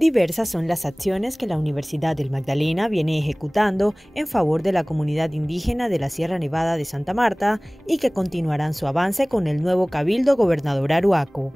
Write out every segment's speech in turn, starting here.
Diversas son las acciones que la Universidad del Magdalena viene ejecutando en favor de la comunidad indígena de la Sierra Nevada de Santa Marta y que continuarán su avance con el nuevo Cabildo Gobernador Aruaco.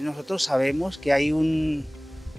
Nosotros sabemos que hay un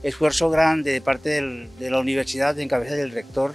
esfuerzo grande de parte de la universidad en cabeza del rector,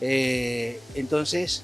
eh, entonces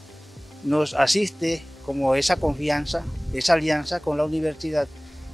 nos asiste como esa confianza, esa alianza con la universidad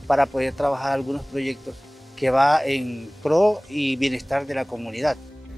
para poder trabajar algunos proyectos que va en pro y bienestar de la comunidad.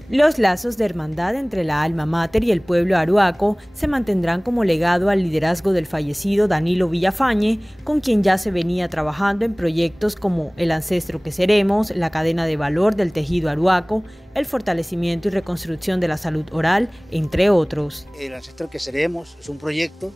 Los lazos de hermandad entre la alma mater y el pueblo aruaco se mantendrán como legado al liderazgo del fallecido Danilo Villafañe, con quien ya se venía trabajando en proyectos como El ancestro que seremos, la cadena de valor del tejido aruaco, el fortalecimiento y reconstrucción de la salud oral, entre otros. El ancestro que seremos es un proyecto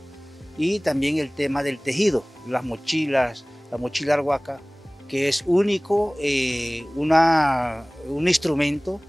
y también el tema del tejido, las mochilas, la mochila aruaca, que es único, eh, una, un instrumento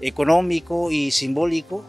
económico y simbólico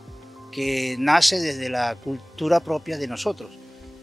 que nace desde la cultura propia de nosotros.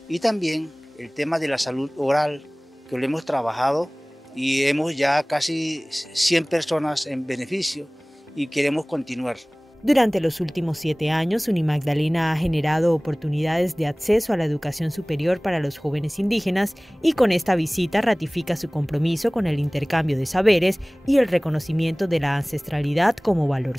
Y también el tema de la salud oral, que lo hemos trabajado y hemos ya casi 100 personas en beneficio y queremos continuar. Durante los últimos siete años, Unimagdalena ha generado oportunidades de acceso a la educación superior para los jóvenes indígenas y con esta visita ratifica su compromiso con el intercambio de saberes y el reconocimiento de la ancestralidad como valor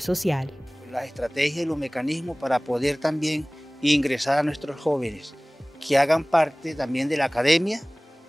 social. Las estrategias y los mecanismos para poder también ingresar a nuestros jóvenes, que hagan parte también de la academia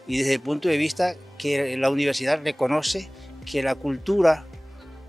y desde el punto de vista que la universidad reconoce que la cultura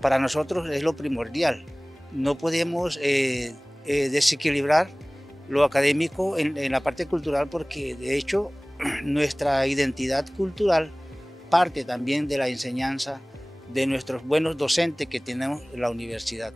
para nosotros es lo primordial no podemos eh, eh, desequilibrar lo académico en, la parte cultural porque de hecho nuestra identidad cultural parte también de la enseñanza de nuestros buenos docentes que tenemos en la universidad.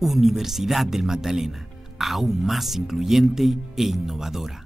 Universidad del Magdalena, aún más incluyente e innovadora.